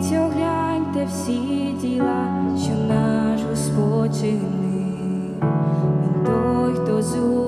Дивіться, огляньте всі діла, що наш Господь чинив, Він той, хто зу.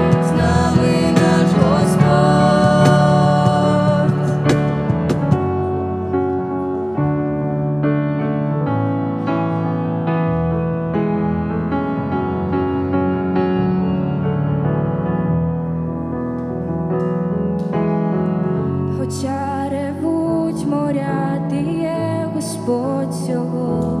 Господь цього,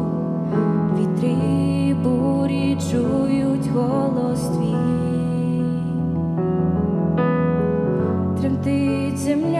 вітри бурі чують голос твій, тремтить земля.